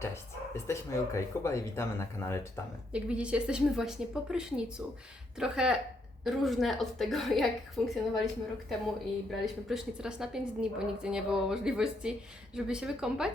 Cześć, jesteśmy Julka i Kuba i witamy na kanale Czytamy. Jak widzicie, jesteśmy właśnie po prysznicu. Trochę różne od tego, jak funkcjonowaliśmy rok temu i braliśmy prysznic raz na 5 dni, bo nigdy nie było możliwości, żeby się wykąpać.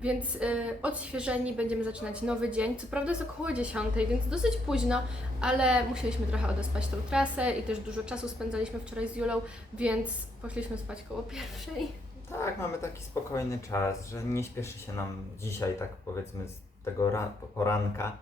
Więc y, odświeżeni będziemy zaczynać nowy dzień. Co prawda jest około 10, więc dosyć późno, ale musieliśmy trochę odespać tą trasę i też dużo czasu spędzaliśmy wczoraj z Julą, więc poszliśmy spać koło pierwszej. Tak, mamy taki spokojny czas, że nie śpieszy się nam dzisiaj, tak powiedzmy, z tego ra- poranka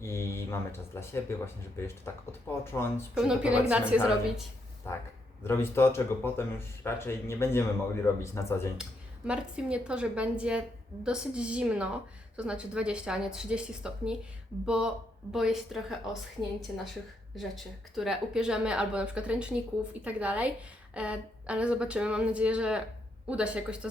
i mamy czas dla siebie, właśnie, żeby jeszcze tak odpocząć. Pełną przygotować pielęgnację mentalnie. zrobić. Tak, zrobić to, czego potem już raczej nie będziemy mogli robić na co dzień. Martwi mnie to, że będzie dosyć zimno, to znaczy 20, a nie 30 stopni, bo boję się trochę o schnięcie naszych rzeczy, które upierzemy, albo na przykład ręczników i tak dalej, E, ale zobaczymy. Mam nadzieję, że uda się jakoś to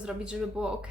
zrobić, żeby było ok.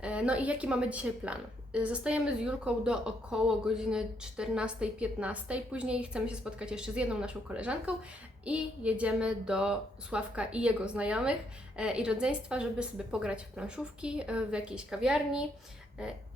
E, No i jaki mamy dzisiaj plan? E, Zostajemy z Julką do około godziny 14-15. Później chcemy się spotkać jeszcze z jedną naszą koleżanką i jedziemy do Sławka i jego znajomych e, i rodzeństwa, żeby sobie pograć w planszówki w jakiejś kawiarni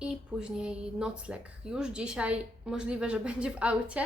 i później nocleg. Już dzisiaj możliwe, że będzie w aucie,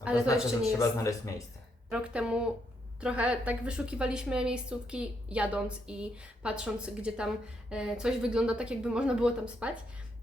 ale to znaczy, jeszcze że nie trzeba jest. znaleźć miejsce. Rok temu trochę tak wyszukiwaliśmy miejscówki jadąc i patrząc, gdzie tam e, coś wygląda tak, jakby można było tam spać.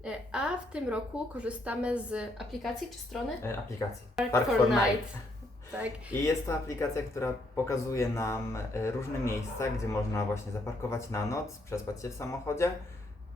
E, A w tym roku korzystamy z aplikacji czy strony? E, aplikacji. Park for Night. Tak. I jest to aplikacja, która pokazuje nam różne miejsca, gdzie można właśnie zaparkować na noc, przespać się w samochodzie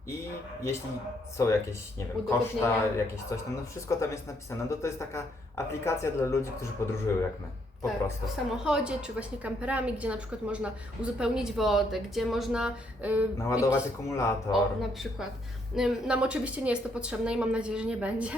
i jeśli są jakieś, nie wiem, koszta, jakieś coś tam, no wszystko tam jest napisane. No to jest taka aplikacja dla ludzi, którzy podróżują jak my. Po tak, prostu. w samochodzie, czy właśnie kamperami, gdzie na przykład można uzupełnić wodę, gdzie można y, Naładować jakiś- akumulator. O, na przykład. Ym, Nam oczywiście nie jest to potrzebne i mam nadzieję, że nie będzie,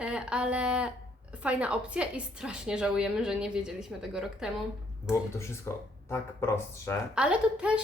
e, ale fajna opcja i strasznie żałujemy, że nie wiedzieliśmy tego rok temu. Byłoby to wszystko tak prostsze. Ale to też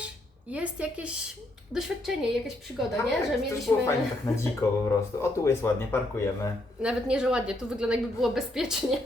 jest jakieś doświadczenie, jakaś przygoda, nie? Że To mieliśmy. było fajnie tak na dziko po prostu. O, tu jest ładnie, parkujemy. Nawet nie, że ładnie, tu wygląda jakby było bezpiecznie.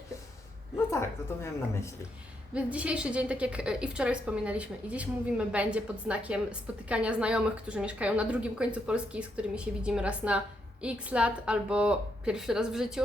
No tak, to to miałem na myśli. Więc dzisiejszy dzień, tak jak e, i wczoraj wspominaliśmy, i dziś mówimy, będzie pod znakiem spotykania znajomych, którzy mieszkają na drugim końcu Polski, z którymi się widzimy raz na x lat albo pierwszy raz w życiu.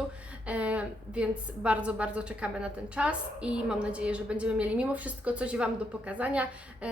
E, więc bardzo, bardzo czekamy na ten czas i mam nadzieję, że będziemy mieli mimo wszystko coś Wam do pokazania. E,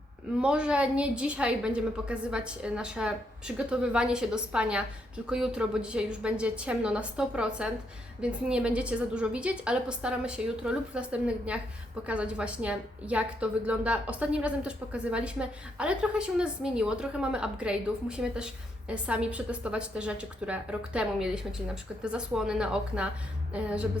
może nie dzisiaj będziemy pokazywać e, nasze przygotowywanie się do spania, tylko jutro, bo dzisiaj już będzie ciemno na 100%, więc nie będziecie za dużo widzieć, ale postaramy się jutro lub w następnych dniach pokazać właśnie jak to wygląda. Ostatnim razem też pokazywaliśmy, ale trochę się u nas zmieniło, trochę mamy upgrade'ów, musimy też e, sami przetestować te rzeczy, które rok temu mieliśmy, czyli na przykład te zasłony na okna, e, żeby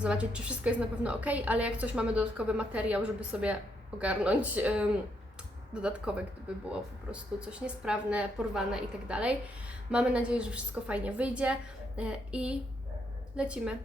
zobaczyć, czy wszystko jest na pewno ok, ale jak coś mamy dodatkowy materiał, żeby sobie ogarnąć em, dodatkowe, gdyby było po prostu coś niesprawne, porwane i tak dalej. Mamy nadzieję, że wszystko fajnie wyjdzie e, i lecimy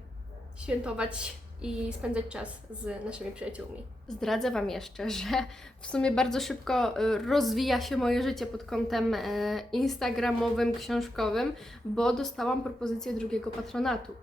świętować i spędzać czas z naszymi przyjaciółmi. Zdradzę Wam jeszcze, że w sumie bardzo szybko e, rozwija się moje życie pod kątem e, instagramowym, książkowym, bo dostałam propozycję drugiego patronatu.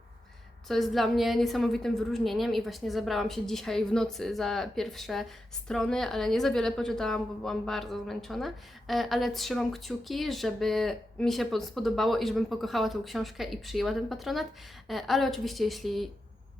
Co jest dla mnie niesamowitym wyróżnieniem i właśnie zabrałam się dzisiaj w nocy za pierwsze strony, ale nie za wiele poczytałam, bo byłam bardzo zmęczona, E, ale trzymam kciuki, żeby mi się pod- spodobało i żebym pokochała tą książkę i przyjęła ten patronat, E, ale oczywiście jeśli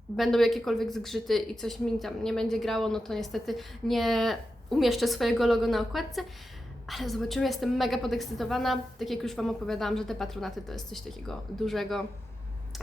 będą jakiekolwiek zgrzyty i coś mi tam nie będzie grało, no to niestety nie umieszczę swojego logo na okładce, ale zobaczymy, jestem mega podekscytowana. Tak jak już Wam opowiadałam, że te patronaty to jest coś takiego dużego.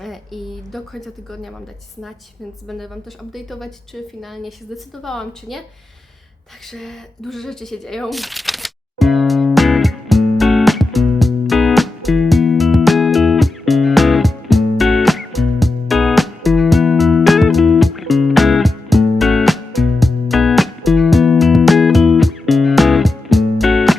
E, I do końca tygodnia mam dać znać, więc będę Wam też update'ować, czy finalnie się zdecydowałam, czy nie. Także duże rzeczy się dzieją.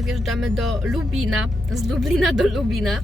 Właśnie wjeżdżamy do Lubina, z Lublina do Lubina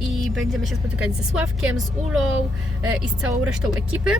i będziemy się spotykać ze Sławkiem, z Ulą e, i z całą resztą ekipy.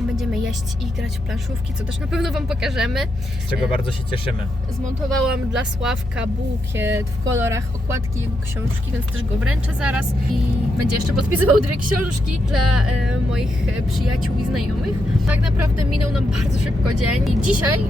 Będziemy jeść i grać w planszówki, co też na pewno Wam pokażemy. Z czego bardzo się cieszymy. Zmontowałam dla Sławka bukiet w kolorach okładki jego książki, więc też go wręczę zaraz. I będzie jeszcze podpisywał dwie książki dla e, moich e, przyjaciół i znajomych. Tak naprawdę minął nam bardzo szybko dzień i dzisiaj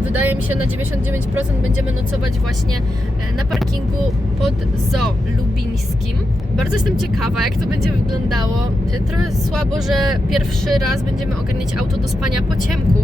wydaje mi się na 99% będziemy nocować właśnie e, na parkingu pod Zoo Lubińskim. Bardzo jestem ciekawa, jak to będzie wyglądało. E, Trochę słabo, że pierwszy raz będziemy ogarniać auto do spania po ciemku,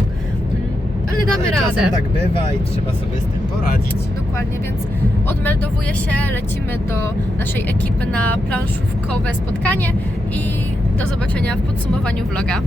Mm, ale damy Ale radę. Czasem tak bywa i trzeba sobie z tym poradzić. Dokładnie, więc odmeldowuję się, lecimy do naszej ekipy na planszówkowe spotkanie i do zobaczenia w podsumowaniu vloga.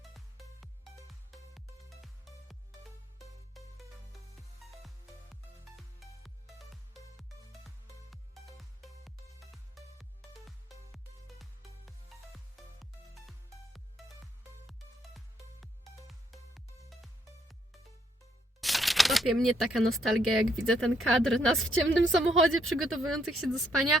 Łapie mnie taka nostalgia, jak widzę ten kadr nas w ciemnym samochodzie przygotowujących się do spania.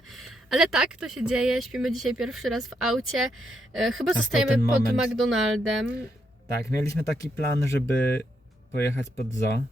Ale tak, to się dzieje. Śpimy dzisiaj pierwszy raz w aucie. E, chyba zostajemy pod moment. McDonaldem. Tak, mieliśmy taki plan, żeby pojechać pod zoo.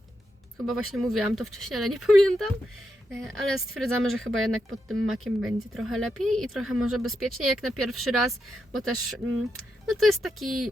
Chyba właśnie mówiłam to wcześniej, ale nie pamiętam. E, Ale stwierdzamy, że chyba jednak pod tym makiem będzie trochę lepiej i trochę może bezpieczniej jak na pierwszy raz, bo też mm, no to jest taki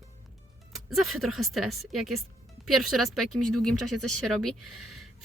zawsze trochę stres, jak jest pierwszy raz po jakimś długim czasie coś się robi.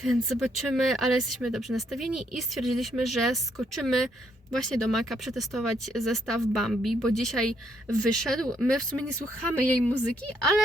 Więc zobaczymy, ale jesteśmy dobrze nastawieni i stwierdziliśmy, że skoczymy właśnie do Maka przetestować zestaw Bambi, bo dzisiaj wyszedł. My w sumie nie słuchamy jej muzyki, ale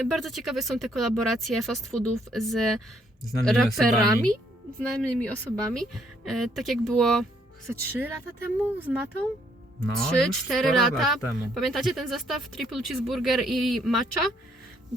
e, bardzo ciekawe są te kolaboracje fast foodów z Znanymi raperami, osobami. znanymi osobami. E, tak jak było ze 3 lata temu z Matą. No, trzy, już cztery sporo lata. lat temu. Pamiętacie ten zestaw Triple Cheeseburger i matcha?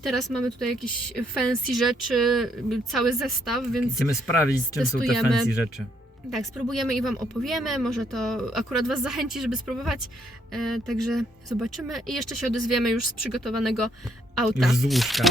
Teraz mamy tutaj jakieś fancy rzeczy, cały zestaw, więc Chcemy sprawdzić, czym są te fancy rzeczy. tak, spróbujemy i Wam opowiemy. Może to akurat Was zachęci, żeby spróbować. E, także zobaczymy i jeszcze się odezwiemy już z przygotowanego auta. Już z łóżka.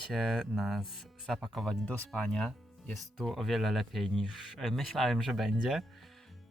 Się nas zapakować do spania. Jest tu o wiele lepiej niż e, myślałem, że będzie.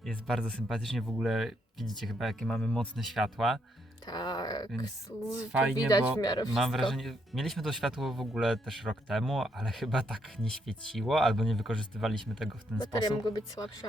Jest bardzo sympatycznie. W ogóle widzicie chyba, jakie mamy mocne światła. Tak, Więc tu, tu fajnie, widać bo w miarę mam wrażenie, mieliśmy to światło w ogóle też rok temu, ale chyba tak nie świeciło, albo nie wykorzystywaliśmy tego w ten Bateria sposób, mogła być słabsza.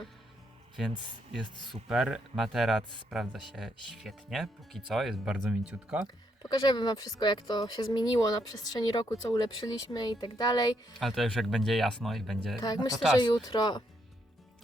Więc jest super. Materac sprawdza się świetnie, póki co, jest bardzo mięciutko, Pokażemy Wam wszystko, jak to się zmieniło na przestrzeni roku, co ulepszyliśmy i tak dalej. ale to już jak będzie jasno i będzie Tak, na to myślę, czas. że jutro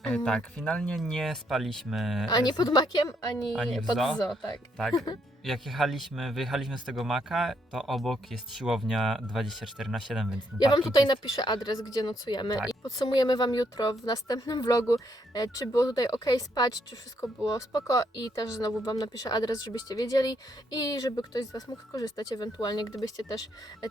E, Mhm. Tak, finalnie nie spaliśmy. ani z- pod makiem, ani, ani w pod zoo. zoo, tak. Tak, jak jechaliśmy, wyjechaliśmy z tego maka, to obok jest siłownia 24 na 7, więc ten Ja Wam parking tutaj jest... napiszę adres, gdzie nocujemy Tak. i podsumujemy Wam jutro w następnym vlogu, e, czy było tutaj ok spać, czy wszystko było spoko i też znowu Wam napiszę adres, żebyście wiedzieli i żeby ktoś z Was mógł skorzystać ewentualnie, gdybyście też e,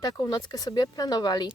taką nockę sobie planowali.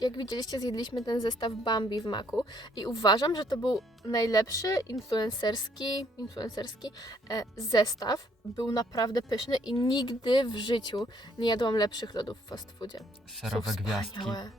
Jak widzieliście, zjedliśmy ten zestaw Bambi w maku i uważam, że to był najlepszy influencerski, influencerski e, zestaw. Był naprawdę pyszny i nigdy w życiu nie jadłam lepszych lodów w fast foodzie. Są Serowe gwiazdki. wspaniałe.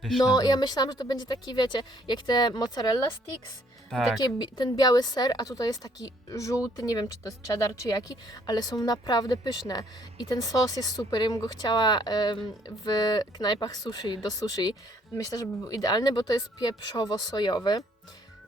Pyszne No, były. ja myślałam, że to będzie taki, wiecie, jak te mozzarella sticks, tak. takie, ten biały ser, a tutaj jest taki żółty, nie wiem czy to jest cheddar czy jaki, ale są naprawdę pyszne. I ten sos jest super, ja bym go chciała em, w knajpach sushi, do sushi. Myślę, że by był idealny, bo to jest pieprzowo-sojowy.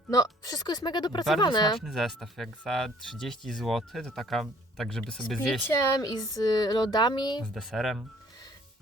No, wszystko jest mega Bardzo dopracowane. smaczny zestaw. Jak za 30 zł, to taka, tak żeby sobie Z zjeść piciem i z lodami. z deserem.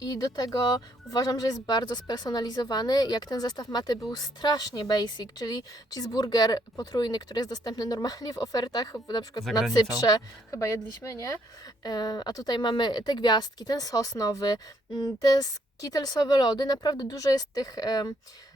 I do tego uważam, że jest bardzo spersonalizowany. Jak ten zestaw maty był strasznie basic, czyli cheeseburger potrójny, który jest dostępny normalnie w ofertach, na przykład Za na granicą. Cyprze chyba jedliśmy, nie? E, A tutaj mamy te gwiazdki, ten sos nowy, mm, te skittelsowe lody, naprawdę dużo jest tych em,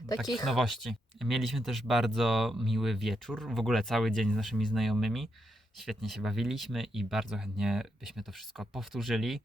Takich Takich- nowości. Mieliśmy też bardzo miły wieczór, w ogóle cały dzień z naszymi znajomymi. Świetnie się bawiliśmy i bardzo chętnie byśmy to wszystko powtórzyli.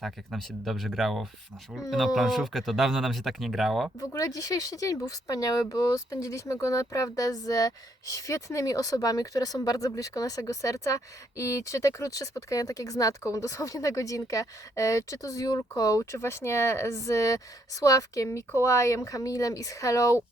Tak jak nam się dobrze grało w naszą No. planszówkę, to dawno nam się tak nie grało. W ogóle dzisiejszy dzień był wspaniały, bo spędziliśmy go naprawdę ze świetnymi osobami, które są bardzo blisko naszego serca i czy te krótsze spotkania, tak jak z Natką, dosłownie na godzinkę, e, czy to z Julką, czy właśnie z Sławkiem, Mikołajem, Kamilem i z Hello,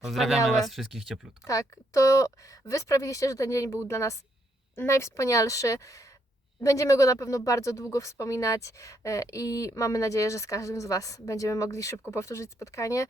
Pozdrawiamy Wspaniałe. Was wszystkich cieplutko. tak, to Wy sprawiliście, że ten dzień był dla nas najwspanialszy. Będziemy go na pewno bardzo długo wspominać e, i mamy nadzieję, że z każdym z Was będziemy mogli szybko powtórzyć spotkanie.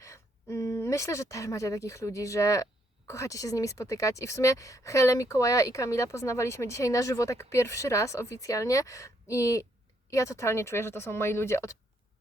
Mm, Myślę, że też macie takich ludzi, że kochacie się z nimi spotykać i w sumie Helę, Mikołaja i Kamila poznawaliśmy dzisiaj na żywo tak pierwszy raz oficjalnie i ja totalnie czuję, że to są moi ludzie od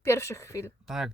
pierwszych chwil. Tak,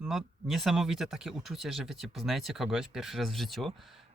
no niesamowite takie uczucie, że wiecie, poznajecie kogoś pierwszy raz w życiu,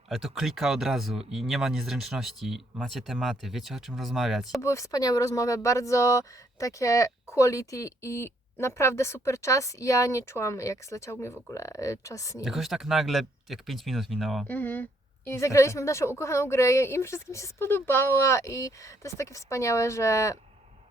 ale to klika od razu i nie ma niezręczności, macie tematy, wiecie o czym rozmawiać. To były wspaniałe rozmowy, bardzo takie quality i naprawdę super czas. Ja nie czułam, jak zleciał mi w ogóle y, czas z nim. Jakoś tak nagle, jak 5 minut minęło. Mhm. I zagraliśmy w naszą ukochaną grę, i im wszystkim się spodobała i to jest takie wspaniałe, że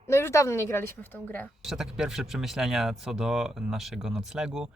no już dawno nie graliśmy w tą grę. Jeszcze takie pierwsze przemyślenia co do naszego noclegu,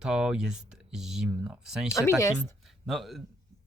to jest zimno. W sensie A mi takim, jest. no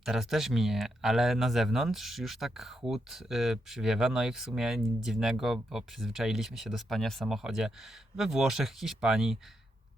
teraz też mi nie, ale na zewnątrz już tak chłód y, przywiewa, no i w sumie nic dziwnego, bo przyzwyczailiśmy się do spania w samochodzie we Włoszech, Hiszpanii,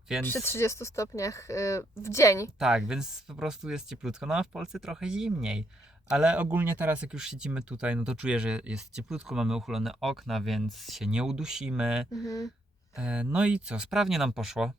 więc Przy 30 stopniach y, w dzień. tak, więc po prostu jest cieplutko, no a w Polsce trochę zimniej. Ale ogólnie teraz jak już siedzimy tutaj, no to czuję, że jest cieplutko, mamy uchylone okna, więc się nie udusimy. Mhm. E, No i co, sprawnie nam poszło.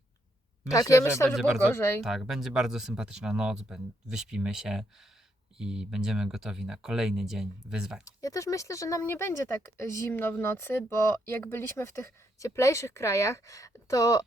tak, ja myślałam, że było gorzej. Tak, będzie bardzo sympatyczna noc, bę- wyśpimy się i będziemy gotowi na kolejny dzień wyzwań. Ja też myślę, że nam nie będzie tak zimno w nocy, bo jak byliśmy w tych cieplejszych krajach, to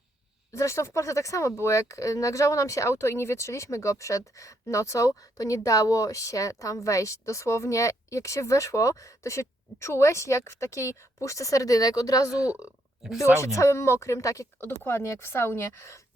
zresztą w Polsce tak samo było. Jak y, nagrzało nam się auto i nie wietrzyliśmy go przed nocą, to nie dało się tam wejść. Dosłownie, jak się weszło, to się czułeś jak w takiej puszce sardynek. Od razu Jak było się całym mokrym, tak jak dokładnie jak w saunie.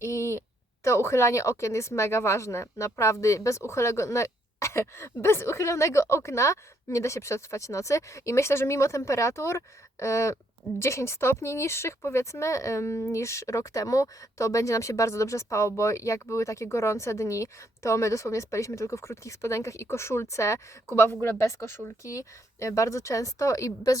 I to uchylanie okien jest mega ważne. Naprawdę, bez uchylego, na, bez uchylonego okna nie da się przetrwać nocy. I myślę, że mimo temperatur e, 10 stopni niższych, powiedzmy, niż rok temu, to będzie nam się bardzo dobrze spało, bo jak były takie gorące dni, to my dosłownie spaliśmy tylko w krótkich spodenkach i koszulce. Kuba w ogóle bez koszulki, e, bardzo często i bez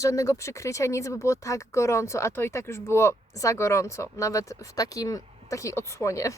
żadnego przykrycia, nic, bo było tak gorąco, a to i tak już było za gorąco, nawet w takim, takiej odsłonie.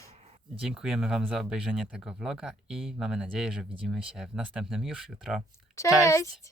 Dziękujemy Wam za obejrzenie tego vloga i mamy nadzieję, że widzimy się w następnym już jutro. Cześć. Cześć.